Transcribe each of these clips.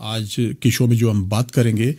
आज के शो में जो हम बात करेंगे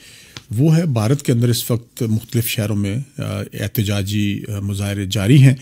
वो है भारत के अंदर इस वक्त मुख्तलिफ़ शहरों में एहतजाजी मुजाहरे जारी हैं।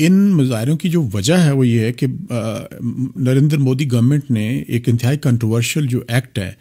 इन मुजाहरों की जो वजह है वो ये है कि नरेंद्र मोदी गवर्नमेंट ने एक इंतहाई कंट्रोवर्शियल जो एक्ट है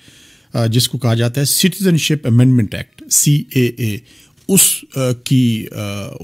जिसको कहा जाता है citizenship amendment act C A A उस की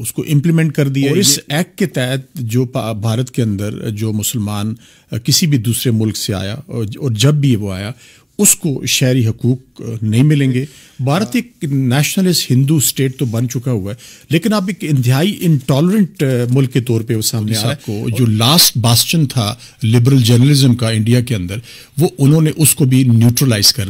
उसको इम्प्लीमेंट कर दिया और इस एक्ट के तहत जो भारत के अंदर जो मुसलमान किसी भी दूसरे मुल्क से आया और जब भी वो आया उसको शहरी हकूक नहीं मिलेंगे। भारत एक नेशनलिस्ट हिंदू स्टेट तो बन चुका हुआ है लेकिन आप एक इंतहाई इंटॉलरेंट मुल्क के तौर पे वो सामने आ को जो लास्ट बास्टन था लिबरल जर्नलिज्म का इंडिया के अंदर वो उन्होंने उसको भी न्यूट्रलाइज कर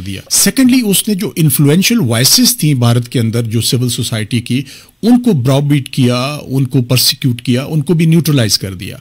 दिया। सेकेंडली उसने जो इन्फ्लुएंशियल वॉइसेस थी भारत के अंदर जो सिविल सोसाइटी की उनको ब्राउबीट किया उनको परसिक्यूट किया उनको भी न्यूट्रलाइज कर दिया।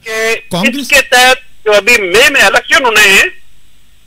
कांग्रेस के तहत जो अभी मई में इलेक्शन होने हैं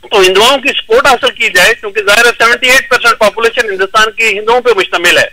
तो हिंदुओं की सपोर्ट हासिल की जाए क्योंकि ज़ाहिर है seventy eight percent population Hindustan की हिंदुओं पर मुश्तमिल है।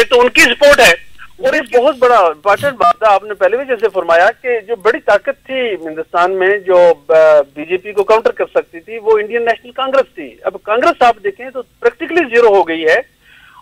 एक तो उनकी सपोर्ट है। और एक बहुत बड़ा इंपॉर्टेंट बात है आपने पहले भी जैसे फरमाया कि जो बड़ी ताकत थी हिंदुस्तान में जो बीजेपी को काउंटर कर सकती थी वो इंडियन नेशनल कांग्रेस थी। अब कांग्रेस आप देखें तो प्रैक्टिकली ज़ीरो हो गई है।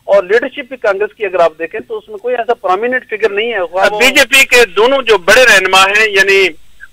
और लीडरशिप भी कांग्रेस की अगर आप देखें तो उसमें कोई ऐसा प्रोमिनेंट फिगर नहीं है। बीजेपी के दोनों जो बड़े रहनुमा हैं यानी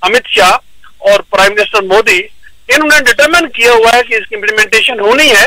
अमित शाह और प्राइम मिनिस्टर मोदी इन्होंने डिटर्मिन किया हुआ है कि इसकी इम्प्लीमेंटेशन होनी है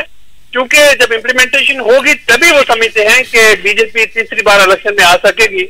क्योंकि जब इम्प्लीमेंटेशन होगी तभी वो समझते हैं कि बीजेपी तीसरी बार इलेक्शन में आ सकेगी।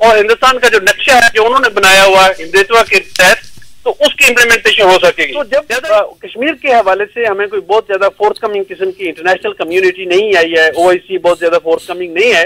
और हिंदुस्तान का जो नक्शा है जो उन्होंने बनाया हुआ है हिंदुत्व के तहत तो उसकी इम्प्लीमेंटेशन हो सकेगी। तो जब कश्मीर के हवाले से हमें कोई बहुत ज़्यादा फोर्थ कमिंग किस्म की इंटरनेशनल कम्युनिटी नहीं आई है ओआईसी बहुत ज़्यादा फोर्थ कमिंग नहीं है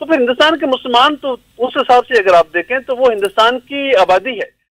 तो फिर हिंदुस्तान के मुसलमान तो उस हिसाब से अगर आप देखें तो वो हिंदुस्तान की आबादी है।